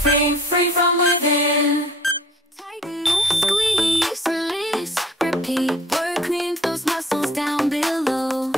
free, free from within. Tighten, squeeze, release, repeat. Work, cleans those muscles down below.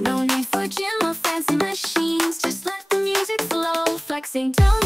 No need for gym or fancy machines. Just let the music flow, flexing down.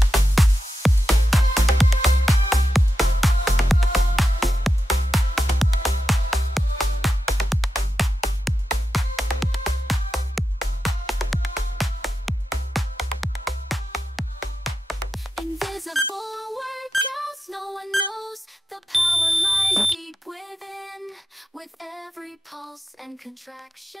With every pulse and contraction,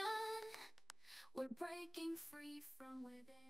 we're breaking free from within.